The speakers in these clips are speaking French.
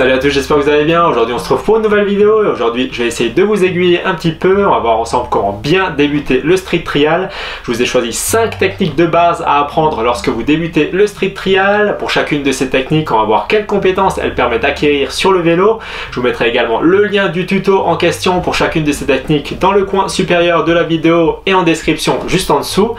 Salut à tous, j'espère que vous allez bien. Aujourd'hui, on se retrouve pour une nouvelle vidéo et aujourd'hui, je vais essayer de vous aiguiller un petit peu. On va voir ensemble comment bien débuter le street trial. Je vous ai choisi 5 techniques de base à apprendre lorsque vous débutez le street trial. Pour chacune de ces techniques, on va voir quelles compétences elles permettent d'acquérir sur le vélo. Je vous mettrai également le lien du tuto en question pour chacune de ces techniques dans le coin supérieur de la vidéo et en description juste en dessous.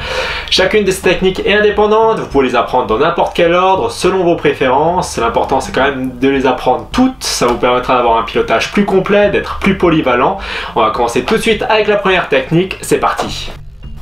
Chacune de ces techniques est indépendante. Vous pouvez les apprendre dans n'importe quel ordre selon vos préférences. L'important, c'est quand même de les apprendre toutes, ça vous permettra d'avoir un pilotage plus complet, d'être plus polyvalent. On va commencer tout de suite avec la première technique, c'est parti.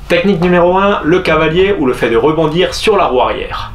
Technique numéro 1, le cavalier ou le fait de rebondir sur la roue arrière.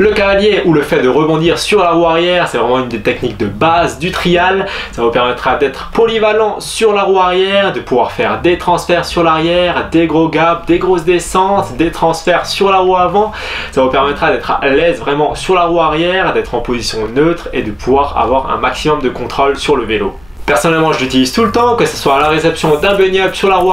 Le cavalier ou le fait de rebondir sur la roue arrière, c'est vraiment une des techniques de base du trial. Ça vous permettra d'être polyvalent sur la roue arrière, de pouvoir faire des transferts sur l'arrière, des gros gaps, des grosses descentes, des transferts sur la roue avant. Ça vous permettra d'être à l'aise vraiment sur la roue arrière, d'être en position neutre et de pouvoir avoir un maximum de contrôle sur le vélo. Personnellement, je l'utilise tout le temps, que ce soit à la réception d'un up sur la roue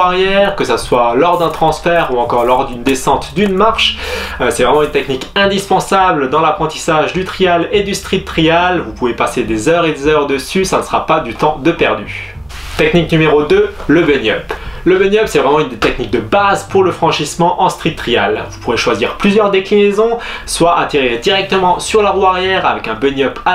arrière, que ce soit lors d'un transfert ou encore lors d'une descente d'une marche. Euh, c'est vraiment une technique indispensable dans l'apprentissage du trial et du street trial. Vous pouvez passer des heures et des heures dessus, ça ne sera pas du temps de perdu. Technique numéro 2, le bunny up. Le bunny up, c'est vraiment une des techniques de base pour le franchissement en street trial. Vous pourrez choisir plusieurs déclinaisons, soit atterrir directement sur la roue arrière avec un bunny up à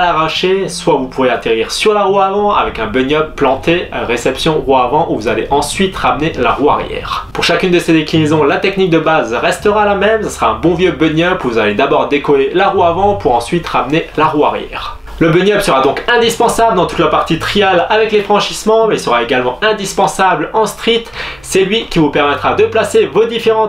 l'arraché, soit vous pourrez atterrir sur la roue avant avec un bunny up planté, euh, réception roue avant, où vous allez ensuite ramener la roue arrière. Pour chacune de ces déclinaisons, la technique de base restera la même, ce sera un bon vieux bunny up où vous allez d'abord décoller la roue avant pour ensuite ramener la roue arrière. Le bunny up sera donc indispensable dans toute la partie trial avec les franchissements, mais il sera également indispensable en street. C'est lui qui vous permettra de placer vos différents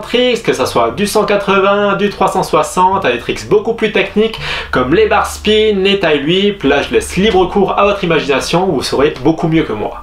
tricks, que ce soit du 180, du 360, à des tricks beaucoup plus techniques comme les bar spin, les taille whip. Là, je laisse libre cours à votre imagination, vous saurez beaucoup mieux que moi.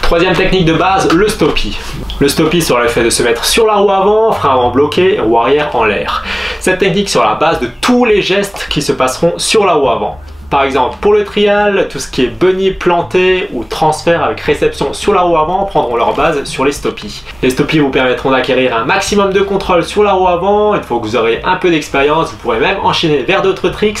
Troisième technique de base, le stoppie. Le stoppie sera le fait de se mettre sur la roue avant, frein avant bloqué, roue arrière en l'air. Cette technique sera la base de tous les gestes qui se passeront sur la roue avant. Par exemple, pour le trial, tout ce qui est bunny planté ou transfert avec réception sur la roue avant prendront leur base sur les stoppies. Les stoppies vous permettront d'acquérir un maximum de contrôle sur la roue avant. Une fois que vous aurez un peu d'expérience, vous pourrez même enchaîner vers d'autres tricks,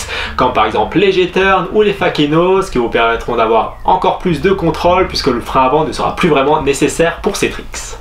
comme par exemple les J-turns ou les fakinos, qui vous permettront d'avoir encore plus de contrôle puisque le frein avant ne sera plus vraiment nécessaire pour ces tricks.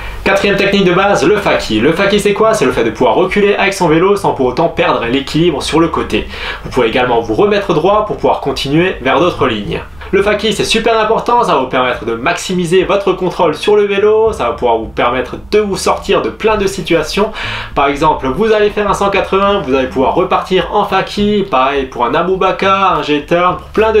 Quatrième technique de base, le faki. Le faki c'est quoi? C'est le fait de pouvoir reculer avec son vélo sans pour autant perdre l'équilibre sur le côté. Vous pouvez également vous remettre droit pour pouvoir continuer vers d'autres lignes. Le faki c'est super important, ça va vous permettre de maximiser votre contrôle sur le vélo, ça va pouvoir vous permettre de vous sortir de plein de situations. Par exemple, vous allez faire un 180, vous allez pouvoir repartir en faki, pareil pour un Abubaka, un G-turn, pour plein de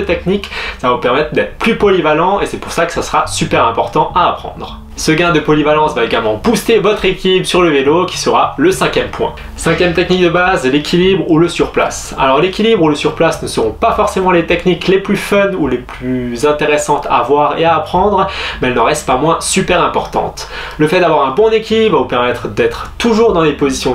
techniques, ça va vous permettre d'être plus polyvalent et c'est pour ça que ça sera super important à apprendre. Ce gain de polyvalence va également booster votre équilibre sur le vélo qui sera le cinquième point. Cinquième technique de base, l'équilibre ou le surplace. Alors l'équilibre ou le surplace ne seront pas forcément les techniques les plus fun ou les plus intéressantes à voir et à apprendre, mais elles n'en restent pas moins super importantes. Le fait d'avoir un bon équilibre va vous permettre d'être toujours dans des positions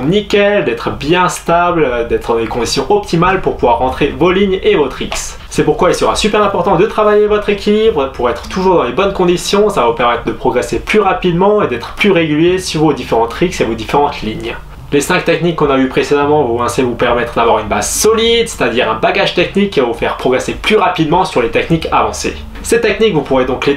nickel, d'être bien stable, d'être dans des conditions optimales pour pouvoir rentrer vos lignes et vos tricks. C'est pourquoi il sera super important de travailler votre équilibre pour être toujours dans les bonnes conditions, ça va vous permettre de progresser plus rapidement et d'être plus régulier sur vos différents tricks et vos différentes lignes. Les 5 techniques qu'on a vues précédemment vont ainsi vous permettre d'avoir une base solide, c'est-à-dire un bagage technique qui va vous faire progresser plus rapidement sur les techniques avancées. Ces techniques, vous pourrez donc les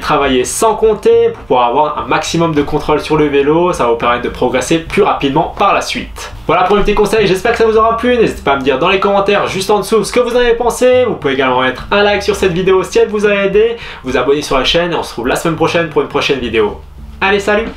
travailler sans compter pour pouvoir avoir un maximum de contrôle sur le vélo, ça va vous permettre de progresser plus rapidement par la suite. Voilà pour le petit conseil, j'espère que ça vous aura plu, n'hésitez pas à me dire dans les commentaires juste en dessous ce que vous en avez pensé, vous pouvez également mettre un like sur cette vidéo si elle vous a aidé, vous abonner sur la chaîne et on se retrouve la semaine prochaine pour une prochaine vidéo. Allez salut